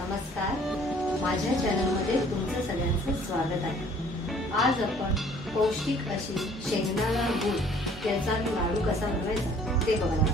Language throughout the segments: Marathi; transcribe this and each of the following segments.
नमस्कार. माझ्या चॅनलमध्ये तुमचं सगळ्यांचं स्वागत आहे. आज आपण पौष्टिक अशी शेंगदाणा गूळ त्याचा लाडू कसा बनवायचा ते बघणार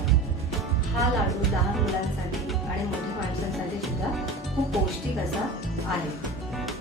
हा लाडू लहान मुलांसाठी आणि मोठ्या माणसांसाठी सुद्धा खूप पौष्टिक असा आहे.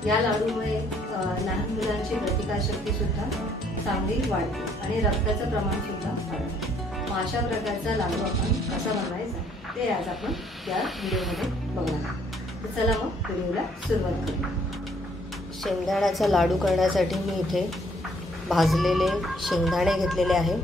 या लाडूमुळे लहान मुलांची प्रतिकारशक्ती सुद्धा चांगली वाढते आणि रक्ताचं प्रमाण सुद्धा वाढतं. अशा प्रकारचा लाडू आपण कसा बनवायचा ते आज आपण या व्हिडिओमध्ये बघणार आहोत. चला मग व्हिडिओला सुरुवात करू. शेंगदाण्याचा लाडू करण्यासाठी मी इथे भाजलेले शेंगदाणे घेतलेले आहे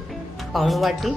पाऊण वाटी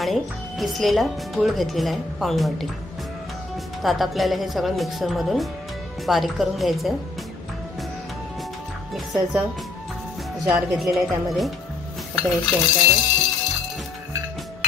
आणि किसलेला गूळ घेतलेला आहे पाऊण वाटी तर आता आपल्याला हे सगळं मिक्सरमधून बारीक करून घ्यायचं आहे. मिक्सरचा जार घेतलेला आहे त्यामध्ये आता हे शेंगदाणे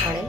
आणि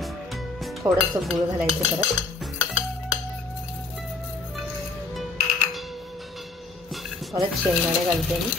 थोडंसं गूळ घालायचं परत. परत शेंगदाणे घालते मी.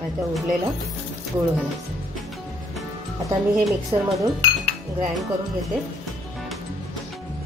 आणि त्या उरलेला गूळ घालायचा. आता मी हे मिक्सरमधून ग्राइंड करून घेते.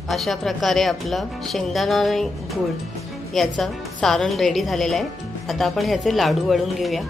अशा प्रकारे आपला शेंगदाणा आणि गूळ याचा सारण रेडी झालेला आहे. आता आपण ह्याचे लाडू वळून घेऊया.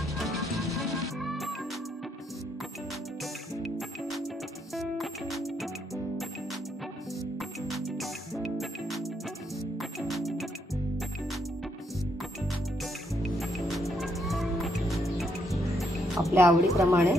आपल्या आवडीप्रमाणे.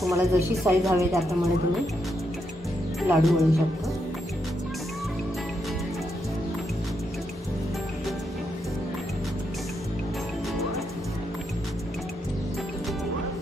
तुम्हाला जशी साईज हवी त्याप्रमाणे तुम्ही लाडू मिळू शकता.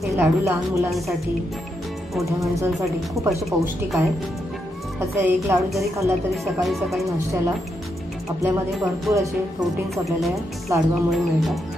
हे लाडू लहान मुलांसाठी मोठ्या माणसांसाठी खूप असे पौष्टिक आहेत. त्याचा एक लाडू जरी खाल्ला तरी सकाळी सकाळी नाश्त्याला आपल्यामध्ये भरपूर असे प्रोटीन्स आपल्याला या लाडवामुळे मिळतात.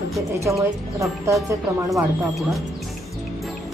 ते याच्यामुळे रक्ताचे प्रमाण वाढतं आपलं.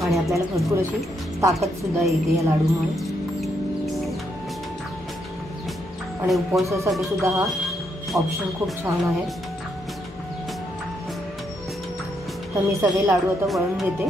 आणि आपल्याला भरपूर अशी ताकदसुद्धा येते या लाडूमुळे. आणि उपवासासाठी सुद्धा हा ऑप्शन खूप छान आहे. तर मी सगळे लाडू आता वळून घेते.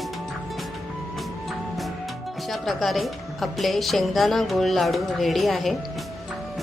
अशा प्रकारे आपले शेंगदाणा गोळ लाडू रेडी आहे.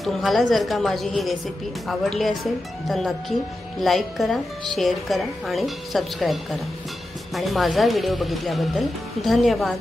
तुम्हाला जर का माझी ही रेसिपी आवडली असेल तर नक्की लाईक करा शेअर करा आणि सबस्क्राईब करा. आणि माझा व्हिडिओ बघितल्याबद्दल धन्यवाद.